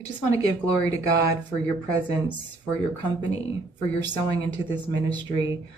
I just want to give glory to God for your presence, for your company, for your sowing into this ministry.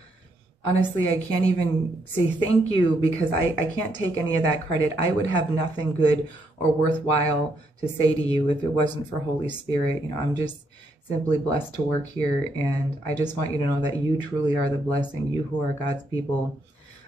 Honestly, I can't even say thank you because I, I can't take any of that credit. I would have nothing good or worthwhile to say to you if it wasn't for Holy Spirit. You know, I'm just simply blessed to work here. And I just want you to know that you truly are the blessing, you who are God's people.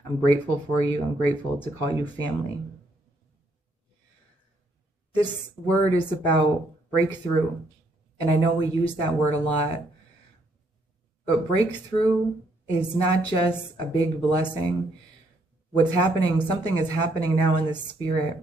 I'm grateful for you. I'm grateful to call you family. This word is about breakthrough. And I know we use that word a lot. But breakthrough is not just a big blessing. What's happening, something is happening now in the spirit.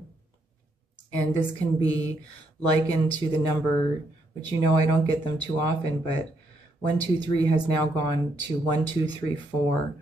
And this can be likened to the number, which you know I don't get them too often, but one, two, three has now gone to one, two, three, four.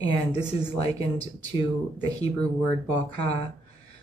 And this is likened to the Hebrew word baka,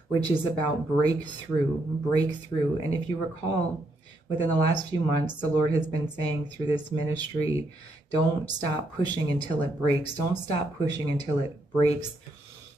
which is about breakthrough, breakthrough. And if you recall, within the last few months, the Lord has been saying through this ministry, don't stop pushing until it breaks. Don't stop pushing until it breaks.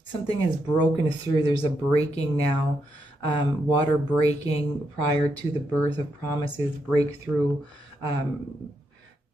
Something is broken through. There's a breaking now. Um, water breaking prior to the birth of promises, breakthrough, um,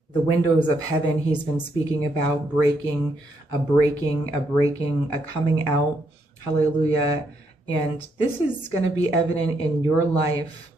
the windows of heaven. He's been speaking about breaking, a breaking, a breaking, a coming out. Hallelujah. And this is going to be evident in your life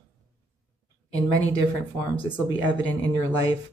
in many different forms. This will be evident in your life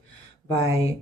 by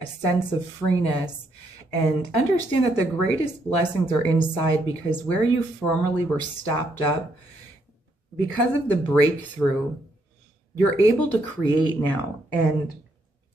a sense of freeness and understand that the greatest blessings are inside because where you formerly were stopped up, because of the breakthrough, you're able to create now. And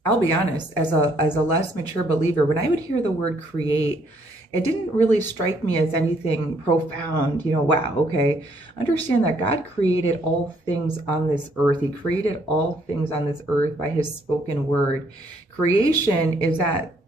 I'll be honest, as a as a less mature believer, when I would hear the word create, it didn't really strike me as anything profound, you know, wow, okay. Understand that God created all things on this earth. He created all things on this earth by his spoken word. Creation is at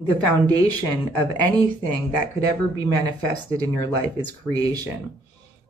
the foundation of anything that could ever be manifested in your life is creation.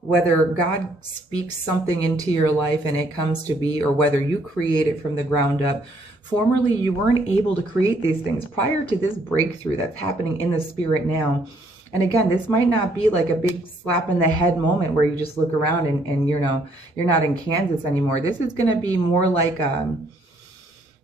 Whether God speaks something into your life and it comes to be, or whether you create it from the ground up, Formerly, you weren't able to create these things prior to this breakthrough that's happening in the spirit now. And again, this might not be like a big slap in the head moment where you just look around and, and you know, you're not in Kansas anymore. This is going to be more like, um,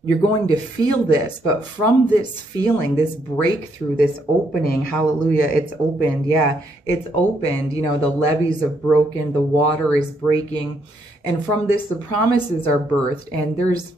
you're going to feel this, but from this feeling, this breakthrough, this opening, hallelujah, it's opened. Yeah, it's opened. You know, the levees have broken, the water is breaking. And from this, the promises are birthed. And there's,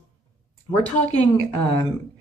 we're talking, um,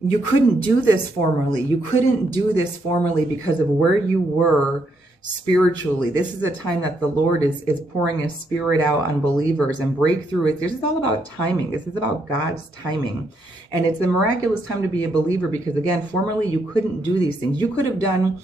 you couldn't do this formerly. You couldn't do this formerly because of where you were spiritually. This is a time that the Lord is, is pouring his spirit out on believers and breakthrough. This is all about timing. This is about God's timing. And it's a miraculous time to be a believer because again, formerly you couldn't do these things. You could have done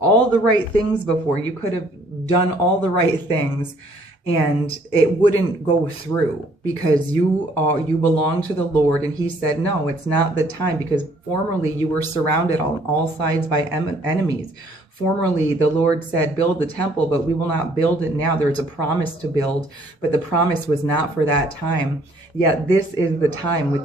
all the right things before. You could have done all the right things and it wouldn't go through because you are you belong to the Lord. And he said no it's not the time because formerly you were surrounded on all sides by enemies. Formerly the Lord said build the temple but we will not build it now. There's a promise to build but the promise was not for that time. Yet this is the time with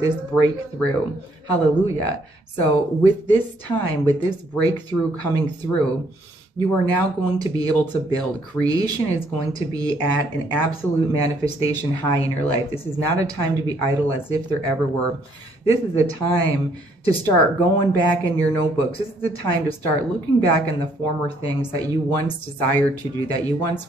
this breakthrough hallelujah so with this time with this breakthrough coming through you are now going to be able to build. Creation is going to be at an absolute manifestation high in your life. This is not a time to be idle as if there ever were. This is a time to start going back in your notebooks. This is a time to start looking back in the former things that you once desired to do, that you once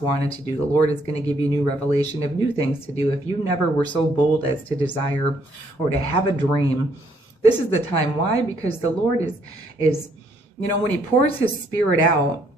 wanted to do. The Lord is going to give you new revelation of new things to do. If you never were so bold as to desire or to have a dream, this is the time. Why? Because the Lord is, is, you know, when he pours his spirit out,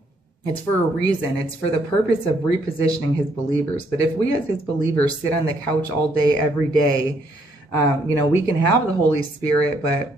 it's for a reason. It's for the purpose of repositioning his believers. But if we as his believers sit on the couch all day, every day, um, you know, we can have the Holy Spirit, but,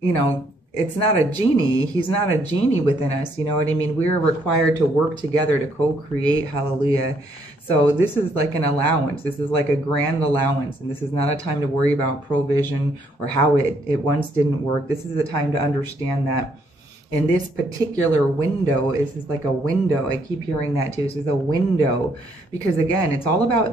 you know, it's not a genie. He's not a genie within us. You know what I mean? We're required to work together to co-create. Hallelujah. So this is like an allowance. This is like a grand allowance. And this is not a time to worry about provision or how it, it once didn't work. This is a time to understand that in this particular window this is like a window. I keep hearing that too. This is a window because again it's all about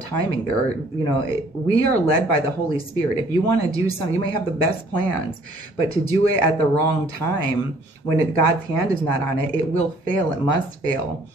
timing. There are you know it, we are led by the holy spirit. If you want to do something you may have the best plans but to do it at the wrong time when it, god's hand is not on it it will fail. It must fail.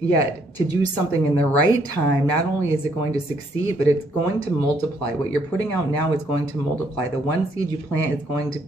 Yet to do something in the right time, not only is it going to succeed, but it's going to multiply. What you're putting out now is going to multiply. The one seed you plant is going to,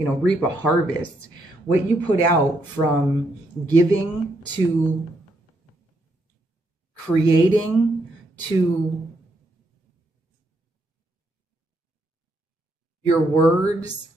you know, reap a harvest. What you put out from giving to creating to your words.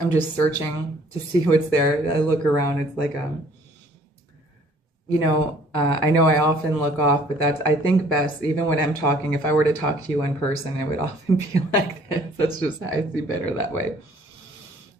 I'm just searching to see what's there. I look around. It's like um you know, uh, I know I often look off, but that's, I think best, even when I'm talking, if I were to talk to you in person, it would often be like this. That's just, I see better that way.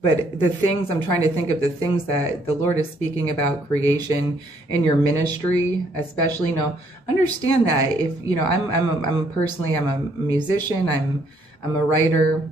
But the things, I'm trying to think of the things that the Lord is speaking about creation in your ministry, especially, you know, understand that if, you know, I'm, I'm, a, I'm personally, I'm a musician, I'm, I'm a writer,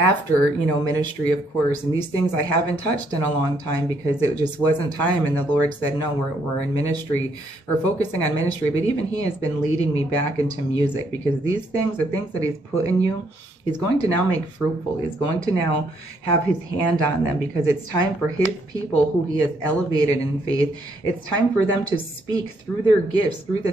after you know ministry of course. And these things i haven't touched in a long time because it just wasn't time. And the lord said no we're, we're in ministry we're focusing on ministry. But even he has been leading me back into music because these things the things that he's put in you he's going to now make fruitful. He's going to now have his hand on them because it's time for his people who he has elevated in faith. It's time for them to speak through their gifts through the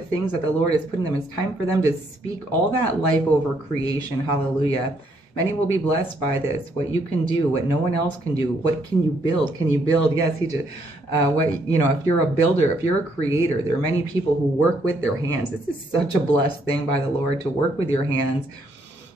things that the lord has put in them. It's time for them to speak all that life over creation. Hallelujah Many will be blessed by this. What you can do, what no one else can do. What can you build? Can you build? Yes, he did. Uh, what you know, if you're a builder, if you're a creator, there are many people who work with their hands. This is such a blessed thing by the Lord to work with your hands.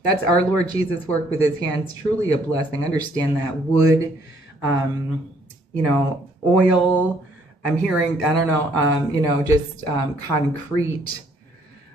That's our Lord Jesus worked with his hands. Truly a blessing. Understand that wood, um, you know, oil. I'm hearing, I don't know, um, you know, just um, concrete,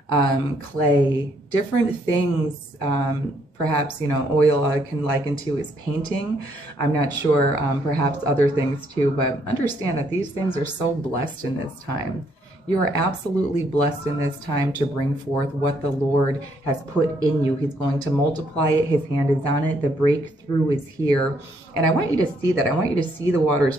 um, clay, different things um, perhaps, you know, oil I can liken to is painting. I'm not sure, um, perhaps other things too, but understand that these things are so blessed in this time. You are absolutely blessed in this time to bring forth what the Lord has put in you. He's going to multiply it. His hand is on it. The breakthrough is here. And I want you to see that. I want you to see the waters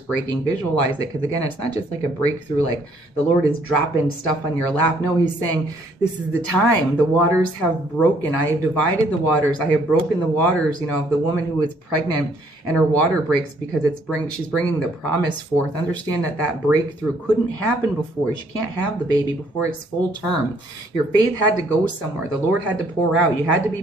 breaking. Visualize it. Because again, it's not just like a breakthrough, like the Lord is dropping stuff on your lap. No, he's saying, this is the time. The waters have broken. I have divided the waters. I have broken the waters, you know, of the woman who was pregnant and her water breaks because it's bring she's bringing the promise forth. Understand that that breakthrough couldn't happen before. She can't have the baby before it's full term. Your faith had to go somewhere. The Lord had to pour out. You had to be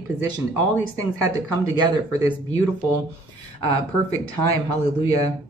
positioned. All these things had to come together for this beautiful, uh, perfect time. Hallelujah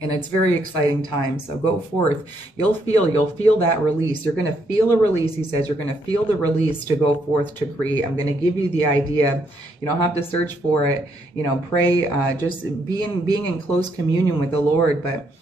and it's very exciting time. So go forth. You'll feel, you'll feel that release. You're going to feel a release. He says, you're going to feel the release to go forth to create. I'm going to give you the idea. You don't have to search for it. You know, pray, uh, just being, being in close communion with the Lord. But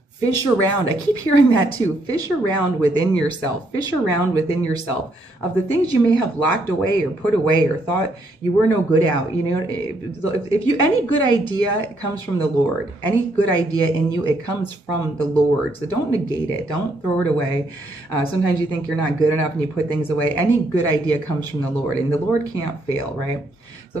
Fish around. I keep hearing that too. Fish around within yourself. Fish around within yourself of the things you may have locked away or put away or thought you were no good at. You know, if, if you any good idea comes from the Lord, any good idea in you, it comes from the Lord. So don't negate it. Don't throw it away. Uh, sometimes you think you're not good enough and you put things away. Any good idea comes from the Lord, and the Lord can't fail, right? So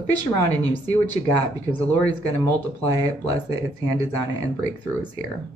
fish around in you, see what you got, because the Lord is going to multiply it, bless it. His hand is on it, and breakthrough is here.